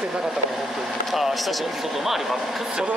ってなかったから本当に。ああ久しぶり。外回りばっかっすよ。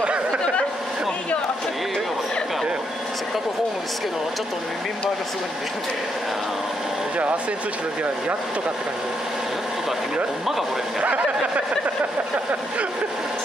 せっかくホームですけどちょっとメンバーがすごいんで。あじゃあ斡旋通知の時はやっとかって感じ。ーとかってほんまかこれみたいな。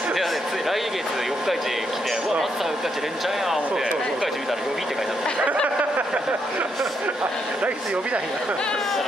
いやねつい来月四日市来てうわマスター四日市連チャンや思って四日市見たら予備って書いてあった。あ 来月呼びないな。だから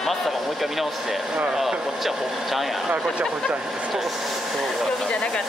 マスターがもう一回見直して、あこっちは本ちゃんや。あこっちは本ちゃん。ね曜日じゃなかった。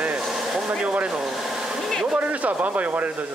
えこんなに呼ばれるの。呼ばれる人はバンバン呼ばれるのに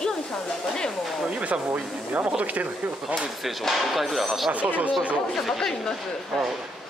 岩見さんなんかねもう。ゆめさんも山ほど来てるのよ。川口聖書5回ぐらい走ってあそうそうそうそう。も岩見さんばっかりいます。あ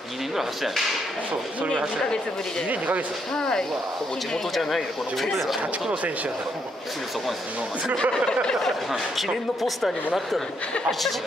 2年ぐらい走ってないそうそ2年2れが走ってヶ月ぶりで。2年2ヶ月。はい。ほぼ地元じゃないねこの自分で家畜の選手やな。すぐそこに住んどんのに記念のポスターにもなったのに足本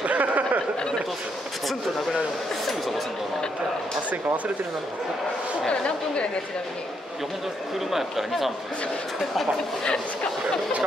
当っすよプツンとなくなる。すぐそこ住んのにい斡旋か忘れてるな。ここから何分ぐらいですちなみに。や本当に車やったら23分ですよ。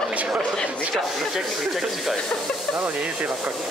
めちゃめちゃめちゃめっちゃ近い。ですなのに遠征ばっかり。じ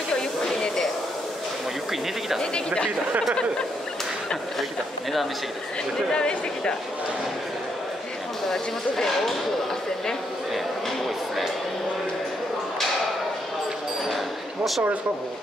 ゃあ今日ゆっくり寝て。もうゆっくり寝てきた。寝てきた。寝てきた。寝だめしてきた。目覚めしてきた。今度は地元勢が多く斡旋ねええすごいっすね。もうあれですかもう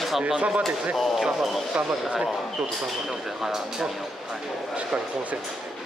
？3番3番手ですね。京都の3番。手ですね。はい。京都3番。京都でまだ南のはい。手しっかり本戦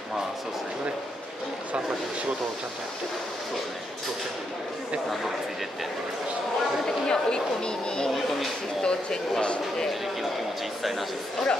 まあそうですねね。3番手の仕事をちゃんとやってそう。ですね当選何度もついてって基本的には追い込みにもう追い込みシフトをチェンジして自力の気持ち一切なしですあら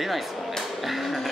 出ないですもんね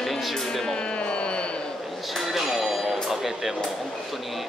練習でも練習でもかけても本当に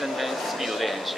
全然スピード出へんし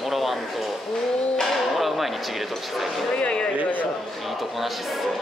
もらわんと。もらう前にちぎれとるし最近。いやいやいやいや。いいとこなしっすよ。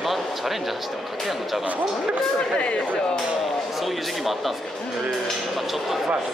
今チャレンジ走ってもかけやんのちゃうかな。そんなことないですよそういう時期もあったんですけど、まあ、ちょっと。まあ本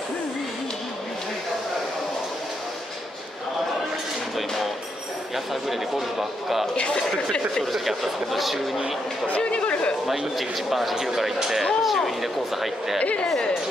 当にもうやさぐれでゴルフばっか。取る時期あったんですけど週2とか。週にゴルフ。毎日打ちっぱなし昼から行って週2でコース入って。ええ。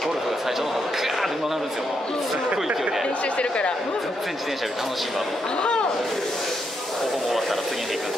ゴルフが最初の方ガーッて曲がるんですよ習してるから。全然自転車より楽しいわと思って。ああ。ここも終わったら次に行く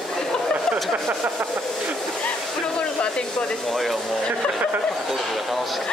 プロゴルファー転向です。もういやもうゴルフが楽しくて。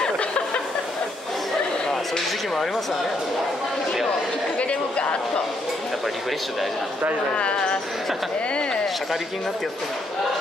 まあそういう時期もありますよね。でもおかげでもガーッと。やっぱりリフレッシュ大事なんで大丈夫ああね。しゃかりきになってやってるただ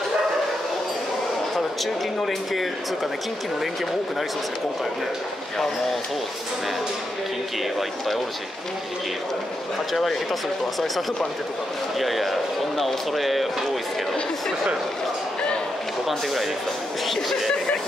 中金の連携つうかね近畿の連携も多くなりそうですね今回はね。いやもうそうですよね。近畿はいっぱいおるし近畿。勝ち上がり下手すると浅井さんの番手とか。いやいやこんな恐れ多いですけど。5番手ぐらいでいやい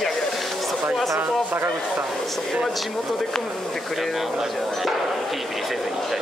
やいやそこはそこは坂口さん。そこは地元で組んでくれるんだじゃないピリピリせずに行きたい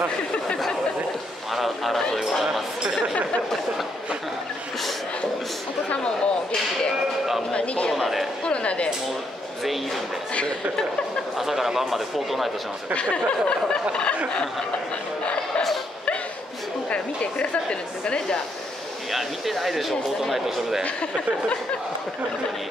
あら争いを騙す好きじゃないお子さんももう元気であもう今コロナでコロナで。もう全員いるんで。朝から晩までフォートナイトしますよ。今回は見てくださってるんですかねじゃあ。いや見てないでしょフォートナイトそれで。本当に